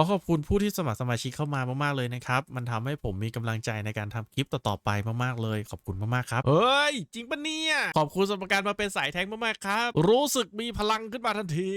ขอขอบคุณผู้ที่สมัครสมาชิกเข้ามามากๆเลยนะครับ มันทำให้ผมมีกำลังใจในการทำคลิปต่อๆไปมากๆเลย ขอบคุณมากๆครับ เฮ้ย จริงปะเนี่ย ขอบคุณสำหรับการมาเป็นสายแทงมากๆครับ รู้สึกมีพลังขึ้นมาทันที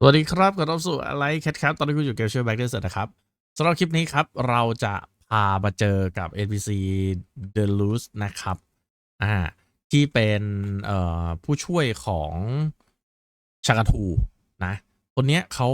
สวัสดีครับขอต้อนรับสู่อะไรแคทครับ ตอนนี้คุณอยู่เกมเชอร์แบ็กเดอร์เซนะครับสำหรับคลิปนี้ครับ เราจะพามาเจอกับ NPC The l o o s e นะครับ อ่า ที่เป็นเอ่อผู้ช่วยของชากาทูนะ คนเนี้ยเขา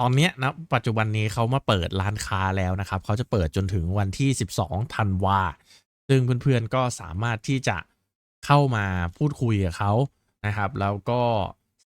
ตอนเนี้ยนะปัจจุบันนี้เขามาเปิดร้านค้าแล้วนะครับ เขาจะเปิดจนถึงวันที่ 12ธันวาซึ่งเพื่อนๆก็สามารถที่จะเข้ามาพูดคุยกับเขานะครับ แล้วก็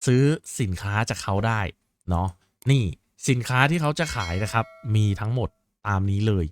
ซื้อสินค้าจากเขาได้เนาะนี่สินค้าที่เขาจะขายนะครับ มีทั้งหมดตามนี้เลย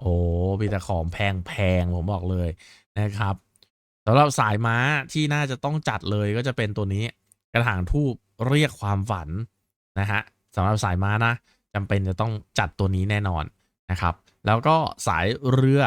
โอ้มีแต่ของแพงๆผมบอกเลยนะครับสำหรับสายม้าที่น่าจะต้องจัดเลยก็จะเป็นตัวนี้กระถางทูบเรียกความฝันนะฮะ สำหรับสายม้านะจำเป็นจะต้องจัดตัวนี้แน่นอนนะครับ แล้วก็สายเรือ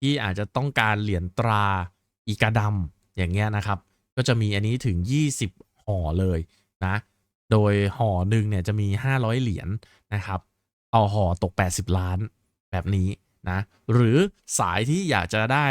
ที่อาจจะต้องการเหรียญตราอีกาดำอย่างเงี้ยนะครับ ก็จะมีอันนี้ถึง 20ห่อเลยนะ โดยห่อหนึ่งเนี่ยจะมี 500 เหรียญนะครับต่อห่อตก 80 ล้านแบบนี้นะหรือสายที่อยากจะได้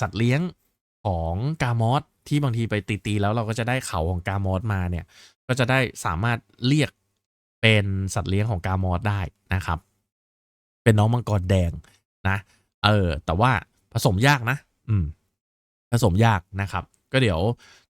สัตว์เลี้ยงของกามอสที่บางทีไปตีๆแล้วเราก็จะได้เขาของกามอสมาเนี่ย ก็จะได้สามารถเรียก เป็นสัตว์เลี้ยงของกามอสได้นะครับ เป็นน้องมังกรแดงนะ เออ แต่ว่าผสมยากนะ อืม ผสมยากนะครับ ก็เดี๋ยว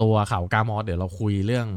ตัวเขากามอสเดี๋ยวเราคุยเรื่อง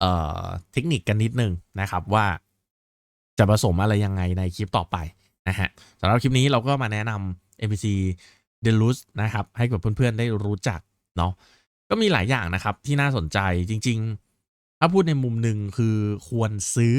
เอ่อ เทคนิคกันนิดนึงนะครับว่าจะผสมอะไรยังไงในคลิปต่อไปนะฮะสำหรับคลิปนี้เราก็มาแนะนำ NPC d e l u s นะครับ ให้กับเพื่อนๆได้รู้จักเนาะก็มีหลายอย่างนะครับที่น่าสนใจจริง ๆ ถ้าพูดในมุมหนึ่งคือควรซื้อ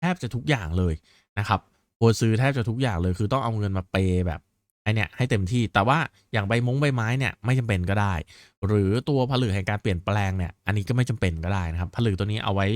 แทบจะทุกอย่างเลยนะครับควรซื้อแทบจะทุกอย่างเลย คือต้องเอาเงินมาเปย์แบบไอเนี่ยให้เต็มที่แต่ว่าอย่างใบมงใบไม้เนี่ยไม่จำเป็นก็ได้ หรือตัวผลึกแห่งการเปลี่ยนแปลงเนี่ยอันนี้ก็ไม่จำเป็นก็ได้นะครับผลึกตัวนี้เอาไว้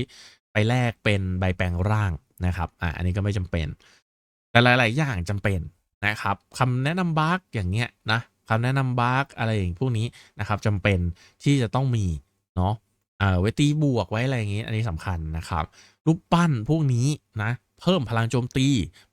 ไปแลกเป็นใบแปลงร่างนะครับอะอันนี้ก็ไม่จำเป็น แต่หลาย ๆ อย่างจำเป็นนะครับคำแนะนำบาร์กอย่างเงี้ยนะคำแนะนำบาร์กอะไรอย่างพวกนี้นะครับจำเป็นที่จะต้องมีเนาะเอ่อไว้ตีบวกไว้อะไรอย่างงี้ อันนี้สำคัญนะครับ รูปปั้นพวกนี้นะเพิ่มพลังโจมตี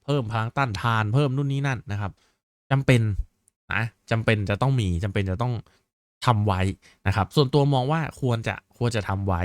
เพิ่มพลังต้านทาน เพิ่มนู่นนี่นั่นนะครับจำเป็นนะจำเป็นจะต้องมีจำเป็นจะต้องทำไว้นะครับ ส่วนตัวมองว่าควรจะควรจะทำไว้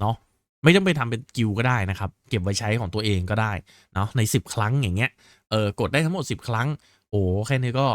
เนาะไม่จำเป็นทำเป็นกิลก็ได้นะครับ เก็บไว้ใช้ของตัวเองก็ได้เนาะใน 10 ครั้งอย่างเงี้ยเออกดได้ทั้งหมด 10 ครั้ง โอ้แค่นี้ก็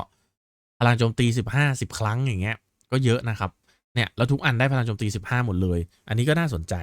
พลังโจมตี 15 10 ครั้งอย่างเงี้ยก็เยอะนะครับเนี่ยแล้วทุกอันได้พลังโจมตี 15 หมดเลย อันนี้ก็น่าสนใจ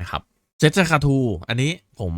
นะครับ เซตคาทูอันนี้ผม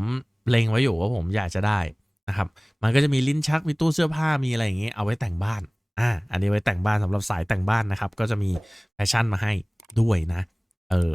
เล็งไว้อยู่ว่าผมอยากจะได้นะครับ มันก็จะมีลิ้นชัก มีตู้เสื้อผ้า มีอะไรอย่างเงี้ยเอาไว้แต่งบ้าน อ่า อันนี้ไว้แต่งบ้านสำหรับสายแต่งบ้านนะครับ ก็จะมีแฟชั่นมาให้ด้วยนะ เออ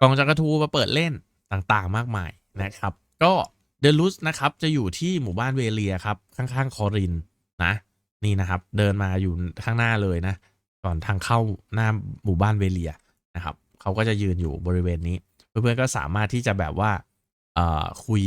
กล่องจักรทูมาเปิดเล่นต่างๆ มากมายนะครับ ก็เดลุสนะครับ จะอยู่ที่หมู่บ้านเวเลียครับ ข้างๆ คอรินนะ นี่นะครับ เดินมาอยู่ข้างหน้าเลยนะ ก่อนทางเข้าหน้าหมู่บ้านเวเลียนะครับ เขาก็จะยืนอยู่บริเวณนี้ เพื่อนๆก็สามารถที่จะแบบว่าคุย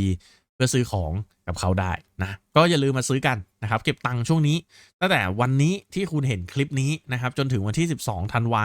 เพื่อซื้อของกับเขาได้นะก็อย่าลืมมาซื้อกันนะครับเก็บตังค์ช่วงนี้ ตั้งแต่วันนี้ที่คุณเห็นคลิปนี้นะครับจนถึงวันที่ 12ธันวา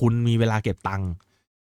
คุณมีเวลาเก็บตังค์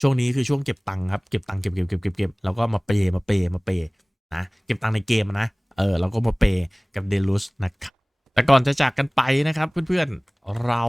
ช่วงนี้คือช่วงเก็บตังค์ครับเก็บตังค์เก็บเก็บเก็บเก็บเก็บแล้วก็มาเปย์มาเปย์มาเปย์นะเก็บตังค์ในเกมนะเออแล้วก็มาเปย์กับเดลุสนะครับแต่ก่อนจะจากกันไปนะครับ เพื่อนๆเรา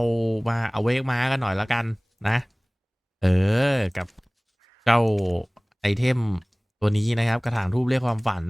มาเอาเวกมากันหน่อยแล้วกันนะ เออกับ เจ้าไอเทมตัวนี้นะครับ กระถางทูบเรียกความฝัน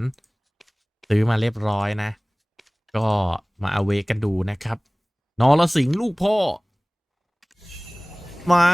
ซื้อมาเรียบร้อยนะ ก็มาเอาเวกันดูนะครับนอรสิงลูกพ่อ มา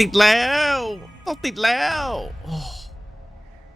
ติดแล้วต้องติดแล้ว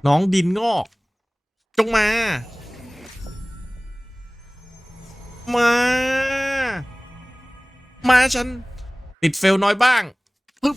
น้องดินงอก จงมา มา มาฉัน ติดเฟลน้อยบ้าง ปึ๊บ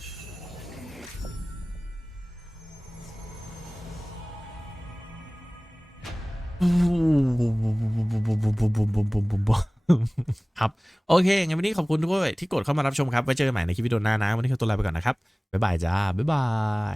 ครับ โอเค งั้นวันนี้ขอบคุณทุกคนที่กดเข้ามารับชมครับ ไว้เจอกันใหม่ในคลิปวิดีโอหน้านะ วันนี้ขอตัวลาไปก่อนนะครับ บ๊ายบายจ้า บ๊ายบา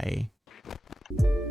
ย